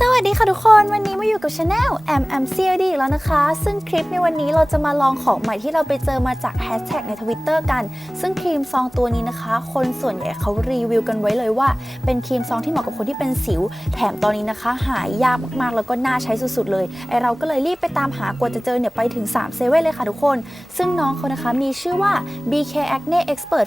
สวัสดีค่ะทุกคน วันนี้มาอยู่กับช anel m m c l d อีกแล้วนะคะ ซึ่งคลิปในวันนี้เราจะมาลองของใหม่ที่เราไปเจอมาจากแฮชแท็กในทวิตเตอร์กัน ซึ่งครีมซองตัวนี้นะคะ คนส่วนใหญ่เขารีวิวกันไว้เลยว่า เป็นครีมซองที่เหมาะกับคนที่เป็นสิว แถมตอนนี้นะคะ หายยากมากๆ แล้วก็น่าใช้สุดๆ เลยไอเราก็เลยรีบไปตามหากว่าจะเจอเนี่ยไปถึง3เซเว่นเลยค่ะทุกคน ซึ่งน้องเขานะคะมีชื่อว่า BK Acne Expert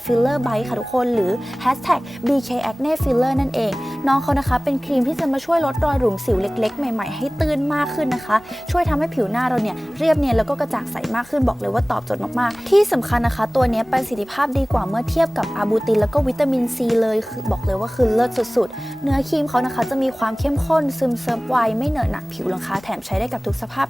Filler Bite ค่ะทุกคน หรือ hashtag BK Acne Filler นั่นเอง น้องเขานะคะเป็นครีมที่จะมาช่วยลดรอยหลุมสิวเล็ก ๆ ใหม่ ๆ ให้ตื้นมากขึ้นนะคะ ช่วยทำให้ผิวหน้าเราเนี่ยเรียบเนียนแล้วก็กระจ่างใสมากขึ้นบอกเลยว่าตอบโจทย์มากๆ ที่สำคัญนะคะ ตัวนี้ประสิทธิภาพดีกว่าเมื่อเทียบกับอาบูตินแล้วก็วิตามินซีเลยคือบอกเลยว่าคือเลิศสุดๆ เนื้อครีมเขานะคะ จะมีความเข้มข้นซึมเซิร์ฟไวไม่เหนอะหนักผิวลังคาแถมใช้ได้กับทุกสภาพ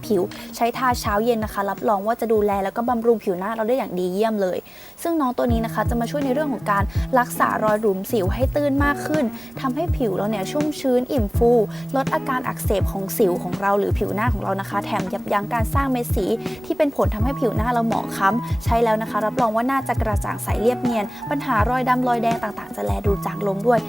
ผิว ใช้ทาเช้าเย็นนะคะ รับรองว่าจะดูแลแล้วก็บำรุงผิวหน้าเราได้อย่างดีเยี่ยมเลย ซึ่งน้องตัวนี้นะคะจะมาช่วยในเรื่องของการรักษารอยหลุมสิวให้ตื้นมากขึ้นทำให้ผิวเราเนี่ยชุ่มชื้นอิ่มฟู ลดอาการอักเสบของสิวของเราหรือผิวหน้าของเรานะคะ แถมยับยั้งการสร้างเม็ดสี ที่เป็นผลทำให้ผิวหน้าเราหมองคล้ำใช้แล้วนะคะ รับรองว่าหน่าจะกระจ่างใสเรียบเนียน ปัญหารอยดำรอยแดงต่างๆ จะแลดูจางลงด้วย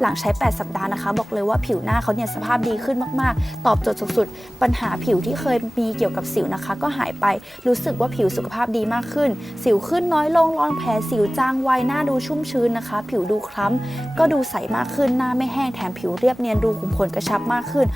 หลังใช้ 8 สัปดาห์นะคะ บอกเลยว่าผิวหน้าเขาเนี่ยสภาพดีขึ้นมากๆ ตอบโจทย์สุดๆปัญหาผิวที่เคยมีเกี่ยวกับสิวนะคะ ก็หายไปรู้สึกว่าผิวสุขภาพดีมากขึ้น สิวขึ้นน้อยลงรอยแผลสิวจางไวหน้าดูชุ่มชื้นนะคะ ผิวดูคล้ำก็ดูใสมากขึ้นหน้าไม่แห้งแถมผิวเรียบเนียนดูขุมขนกระชับมากขึ้น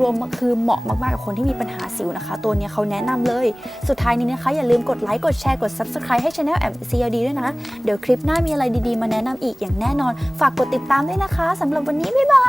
รวมๆคือเหมาะมากๆกับคนที่มีปัญหาสิวนะคะ ตัวนี้เขาแนะนำเลย สุดท้ายนี้นะคะ อย่าลืมกดไลค์กดแชร์กด subscribe ให้ channel แอม CLD ด้วยนะ เดี๋ยวคลิปหน้ามีอะไรดีๆ มาแนะนำอีกอย่างแน่นอน ฝากกดติดตามด้วยนะคะสำหรับวันนี้บ๊ายบา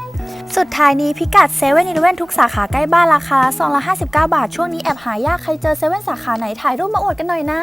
ยสุดท้ายนี้พิกัดเซเว่นอีเลเว่นทุกสาขาใกล้บ้านราคา259 บาท ช่วงนี้แอบหายากใครเจอเซเว่นสาขาไหนถ่ายรูปมาอวดกันหน่อยนะ